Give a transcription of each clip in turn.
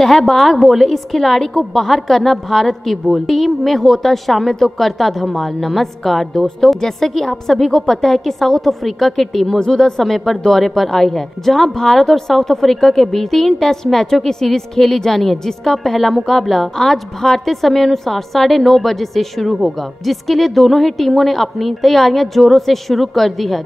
सहबाग बोले, इस खिलाड़ी को बाहर करना भारत की भूल टीम में होता शामिल तो करता धमाल। नमस्कार दोस्तों, जैसे कि आप सभी को पता है कि साउथ अफ्रीका की टीम मौजूदा समय पर दौरे पर आई है, जहाँ भारत और साउथ अफ्रीका के बीच तीन टेस्ट मैचों की सीरीज़ खेली जानी है, जिसका पहला मुकाबला आज भारतीय समय अनुसार साढ़े नौ बजे ऐसी शुरू होगा। जिसके लिए दोनों ही टीमों ने अपनी तैयारियाँ जोरों ऐसी शुरू कर दी है।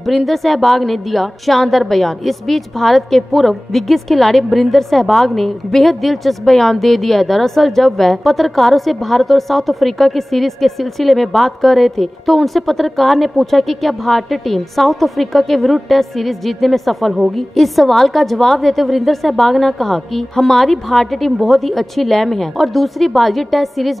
बरिंदर सहबाग ने दिया शानदार बयान। इस बीच भारत के पूर्व दिग्गज खिलाड़ी बरिंदर सहबाग ने बेहद दिलचस्प बयान दे दिया है। दरअसल जब वह पत्रकारों से भारत और साउथ अफ्रीका की सीरीज़ के सिलसिले में बात कर रहे थे तो उनसे पत्रकार ने पूछा कि क्या भारतीय टीम साउथ अफ्रीका के विरुद्ध टेस्ट सीरीज़ जीतने में सफल होगी? इस सवाल का जवाब देते वरिंदर सहबाग ने कहा कि हमारी भारतीय टीम बहुत ही अच्छी लय में है और दूसरी बात, ये टेस्ट सीरीज़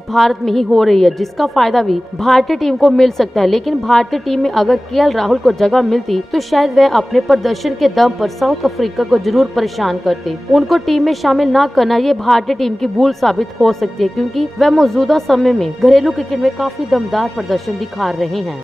भारत में ही हो रही है, जिसका फ़ायदा भी भारतीय टीम को मिल सकता है। लेकिन भारतीय टीम में अगर के राहुल को जगह मिलती तो शायद वह अपने प्रदर्शन के दम पर साउथ अफ्रीका को ज़रूर परेशान करते। उनको टीम में शामिल न करना ये भारतीय टीम की भूल साबित हो सकती है, क्योंकि वह मौजूदा समय में घरेलू क्रिकेट में काफ़ी दमदार प्रदर्शन दिखा रहे हैं।